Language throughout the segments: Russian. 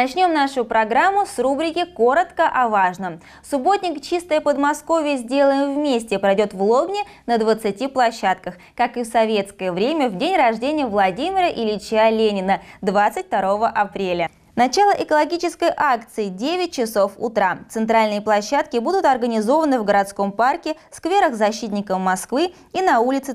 Начнем нашу программу с рубрики «Коротко о важном». Субботник «Чистое Подмосковье сделаем вместе» пройдет в Лобне на 20 площадках, как и в советское время в день рождения Владимира Ильича Ленина 22 апреля. Начало экологической акции 9 часов утра. Центральные площадки будут организованы в городском парке, скверах защитников Москвы и на улице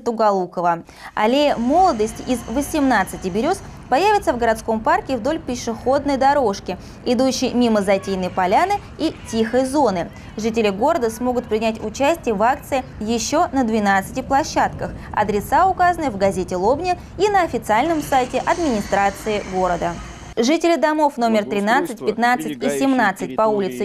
Туголукова. Аллея молодости из 18 берез появится в городском парке вдоль пешеходной дорожки, идущей мимо Затейной поляны и Тихой зоны. Жители города смогут принять участие в акции еще на 12 площадках. Адреса указаны в газете «Лобня» и на официальном сайте администрации города. Жители домов номер 13, 15 и 17 по улице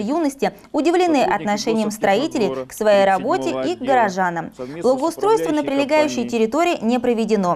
Юности удивлены отношением строителей к своей работе и к горожанам. Благоустройство на прилегающей территории не проведено.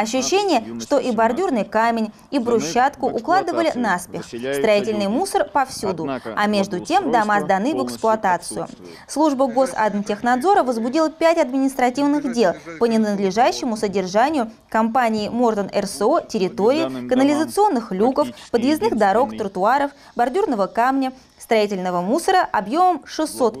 Ощущение, что и бордюрный камень, и брусчатку укладывали наспех. Строительный мусор повсюду, а между тем дома сданы в эксплуатацию. Служба Госадмтехнадзора возбудила пять административных дел по ненадлежащему содержанию компании Мортон РСО территории, канализационных люков, подъездных дорог, тротуаров, бордюрного камня, строительного мусора объемом 600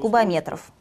кубометров.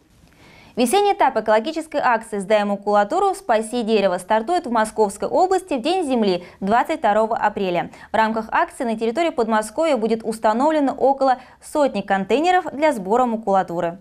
Весенний этап экологической акции «Сдаем макулатуру. Спаси дерево» стартует в Московской области в День Земли 22 апреля. В рамках акции на территории Подмосковья будет установлено около сотни контейнеров для сбора макулатуры.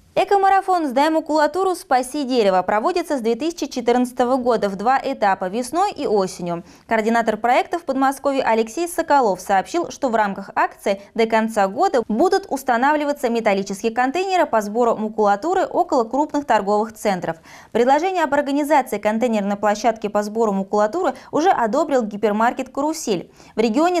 Экомарафон «Сдай макулатуру, спаси дерево» проводится с 2014 года в два этапа – весной и осенью. Координатор проекта в Подмосковье Алексей Соколов сообщил, что в рамках акции до конца года будут устанавливаться металлические контейнеры по сбору макулатуры около крупных торговых центров. Предложение об организации контейнерной площадки по сбору макулатуры уже одобрил гипермаркет «Карусель». В регионе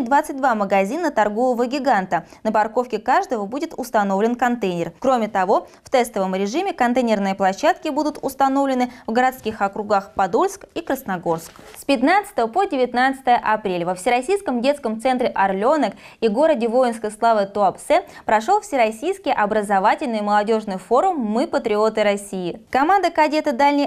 22 магазина торгового гиганта. На парковке каждого будет установлен контейнер. Кроме того, в тестовом режиме контейнерные площадки будут установлены в городских округах Подольск и Красногорск. С 15 по 19 апреля во Всероссийском детском центре «Орленок» и городе воинской славы Туапсе прошел Всероссийский образовательный молодежный форум «Мы патриоты России». Команда кадета дальней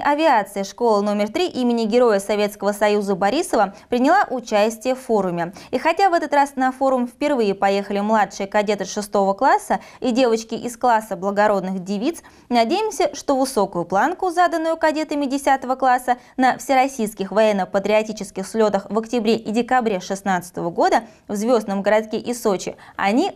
авиации школы номер 3 имени Героя Советского Союза Борисова приняла участие в форуме. И хотя в этот раз на форум впервые поехали младшие кадеты 6 класса и девочки из класса благородных девиц, девиц, надеемся, что высокую планку, заданную кадетами 10 класса на всероссийских военно-патриотических слетах в октябре и декабре 2016 года в Звездном городке и Сочи, они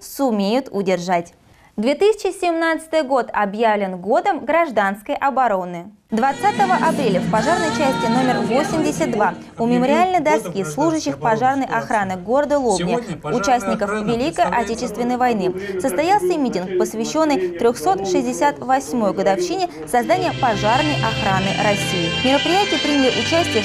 сумеют удержать. 2017 год объявлен годом гражданской обороны. 20 апреля в пожарной части номер 82 у мемориальной доски служащих пожарной охраны города Лобня, участников Великой Отечественной войны, состоялся митинг, посвященный 368-й годовщине создания пожарной охраны России. В мероприятии приняли участие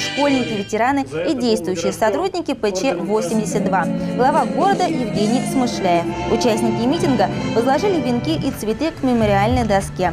школьники, ветераны и действующие сотрудники ПЧ-82. Глава города Евгений Смышляев. Участники митинга возложили венки и цветы к мемориальной доске.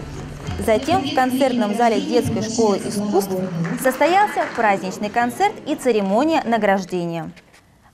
Затем в концертном зале детской школы искусств состоялся праздничный концерт и церемония награждения.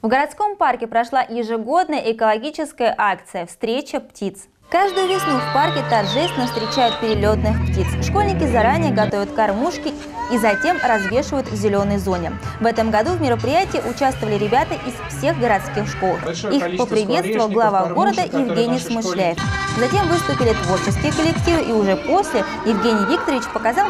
В городском парке прошла ежегодная экологическая акция «Встреча птиц». Каждую весну в парке торжественно встречают перелетных птиц. Школьники заранее готовят кормушки и затем развешивают в зеленой зоне. В этом году в мероприятии участвовали ребята из всех городских школ. Большое Их поприветствовал глава города Евгений Смышляев. Затем выступили творческие коллективы и уже после Евгений Викторович показал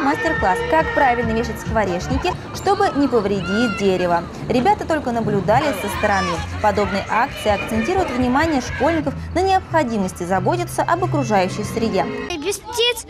мастер-класс, как правильно вешать скворечники, чтобы не повредить дерево. Ребята только наблюдали со стороны. Подобные акции акцентируют внимание школьников на необходимости заботиться об окружающей среде. Без птиц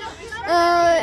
э,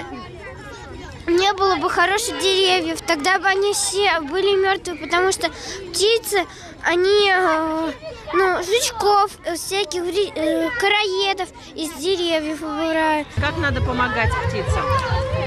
не было бы хороших деревьев, тогда бы они все были мертвы, потому что птицы, они, э, ну, жучков, э, всяких э, короедов из деревьев выбирают. Как надо помогать птицам?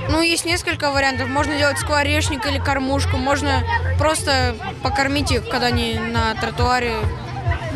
Ну, есть несколько вариантов. Можно делать скворечник или кормушку, можно просто покормить их, когда они на тротуаре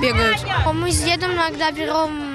бегают. Мы с дедом иногда берем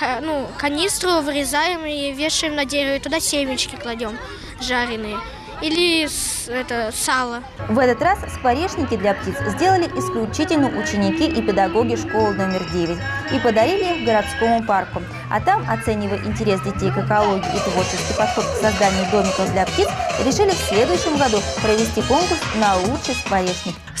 ну, канистру, вырезаем и вешаем на дерево, и туда семечки кладем жареные или это сало. В этот раз скворечники для птиц сделали исключительно ученики и педагоги школы номер 9 и подарили их городскому парку. А там, оценивая интерес детей к экологии и творческий подход к созданию домиков для птиц, решили в следующем году провести конкурс на лучший скворечник. В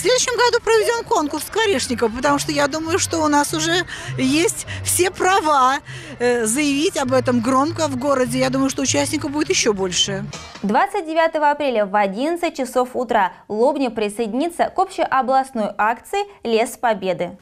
следующем году проведем конкурс скворечников, потому что я думаю, что у нас уже есть все права э, заявить об этом громко в городе. Я думаю, что участников будет еще больше. 29 апреля в 11 часов утра Лобня присоединится к общеобластной акции «Лес Победы».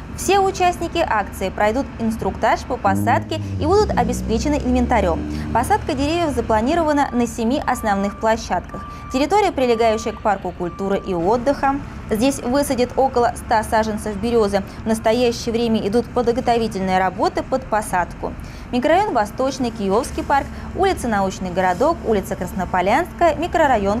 Все участники акции пройдут инструктаж по посадке и будут обеспечены инвентарем. Посадка деревьев запланирована на семи основных площадках. Территория, прилегающая к парку культуры и отдыха. Здесь высадят около 100 саженцев березы. В настоящее время идут подготовительные работы под посадку. Микрорайон Восточный, Киевский парк, улица Научный городок, улица Краснополянская, микрорайон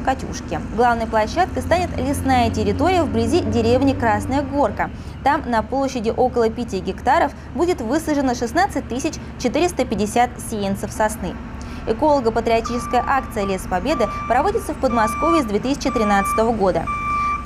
Катюшки. Главной площадкой станет лесная территория вблизи деревни Красная Горка. Там на площади около 5 гектаров будет высажено 16 450 сеянцев сосны. Эколого-патриотическая акция «Лес Победы» проводится в Подмосковье с 2013 года.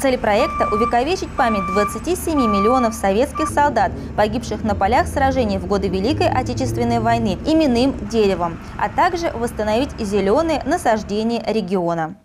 Цель проекта – увековечить память 27 миллионов советских солдат, погибших на полях сражений в годы Великой Отечественной войны именным деревом, а также восстановить зеленые насаждения региона.